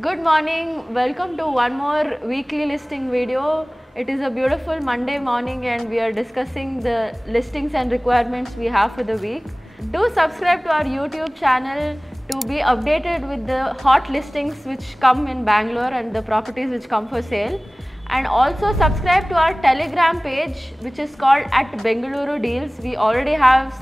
Good morning. Welcome to one more weekly listing video. It is a beautiful Monday morning and we are discussing the listings and requirements we have for the week. Do subscribe to our YouTube channel to be updated with the hot listings which come in Bangalore and the properties which come for sale. And also subscribe to our Telegram page which is called at Bengaluru Deals. We already have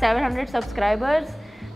700 subscribers.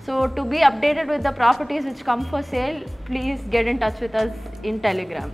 So to be updated with the properties which come for sale, please get in touch with us in Telegram.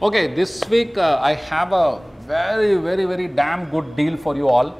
Okay, this week uh, I have a very, very, very damn good deal for you all.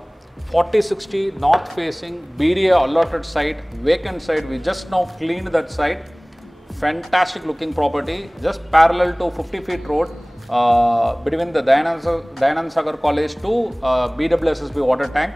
4060 north facing BDA allotted site, vacant site. We just now cleaned that site. Fantastic looking property, just parallel to 50 feet road uh, between the Dayanand Sagar College to uh, BWSSB water tank.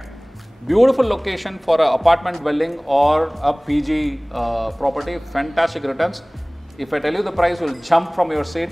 Beautiful location for an apartment dwelling or a PG uh, property. Fantastic returns. If I tell you the price, you'll jump from your seat.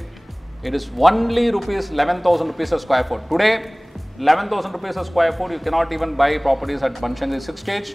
It is only rupees 11,000 rupees a square foot. Today, 11,000 rupees a square foot, you cannot even buy properties at Banashankari 6 stage,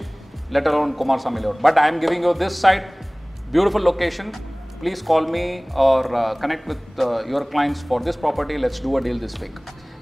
let alone Kumar Layout. But I am giving you this site, beautiful location. Please call me or uh, connect with uh, your clients for this property. Let's do a deal this week.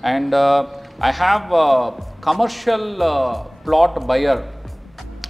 And uh, I have a commercial uh, plot buyer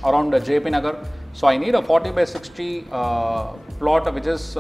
around JP Nagar. So I need a 40 by 60 uh, plot which is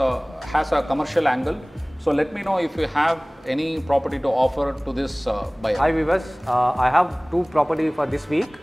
has a commercial angle. So let me know if you have any property to offer to this buyer. Hi viewers, I have two property for this week.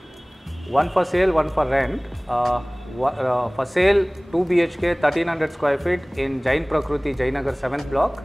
One for sale, one for rent. Uh, uh, for sale, 2 BHK, 1300 square feet in Jain Prakruti, Jayanagar 7th block.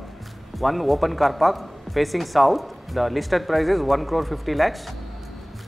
One open car park facing south. The listed price is 1 crore 50 lakhs.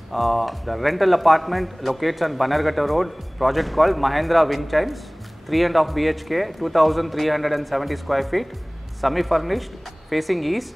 Uh, the rental apartment locates on Bannerghatta Road. Project called Mahindra Windchimes. 3 and half BHK, 2370 square feet. Semi-furnished, facing east.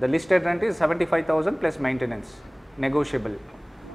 The listed rent is 75,000 plus maintenance, negotiable.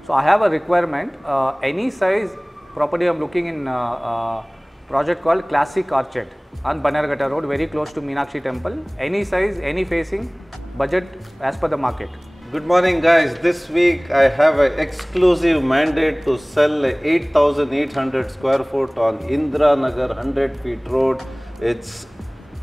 So I have a requirement, uh, any size property I'm looking in uh, uh, project called Classic Orchard on Bannerghatta Road, very close to Meenakshi Temple. Any size, any facing, budget as per the market. Good morning guys. This week I have an exclusive mandate to sell 8800 square foot on Indiranagar 100 feet road. It's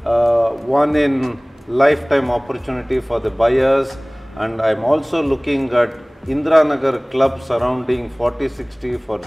uh, one in lifetime opportunity for the buyers and I'm also looking at Indiranagar club surrounding 4060 for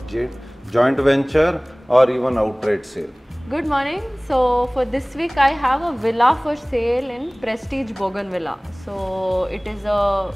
joint venture or even outright sale. Good morning. So for this week, I have a villa for sale in Prestige Bougainvillea. So it is a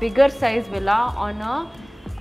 bigger size villa on a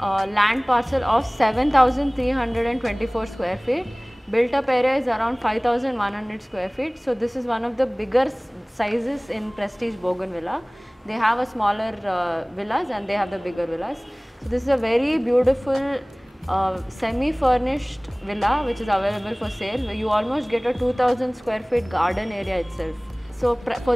uh, land parcel of 7,324 square feet. Built up area is around 5,100 square feet. So this is one of the bigger sizes in Prestige Bougainvillea. They have a smaller uh, villas and they have the bigger villas. So this is a very beautiful uh, semi-furnished villa which is available for sale you almost get a 2000 square feet garden area itself. So for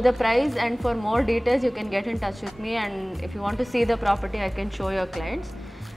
the price and for more details you can get in touch with me and if you want to see the property I can show your clients.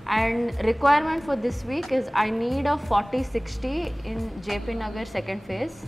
And requirement for this week is I need a 4060 in JP Nagar second phase.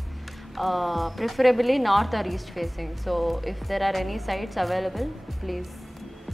Uh, preferably north or east facing. So if there are any sites available, please,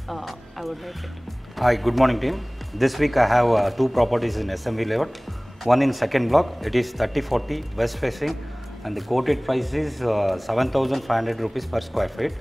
uh, I would like it. Hi, good morning team. This week I have uh, two properties in SMV layout. One in second block, it is 3040 west facing and the quoted price is uh, 7500 rupees per square feet.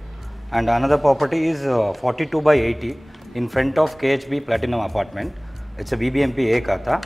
And another property is uh, 42 by 80 in front of KHB Platinum apartment. It's a BBMP A Khata.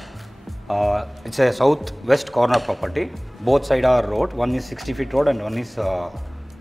Uh, it's a southwest corner property. Both side are road. One is 60 feet road and one is uh,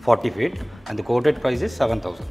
40 feet. And the quoted price is 7000.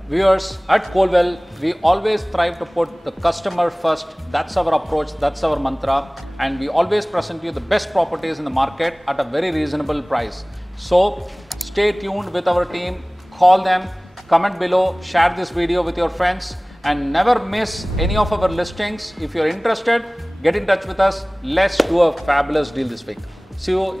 Viewers, at Coldwell, we always strive to put the customer first. That's our approach, that's our mantra, and we always present you the best properties in the market at a very reasonable price. So, stay tuned with our team, call them, comment below, share this video with your friends, and never miss any of our listings. If you're interested, get in touch with us. Let's do a fabulous deal this week. See you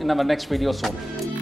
in our next video soon.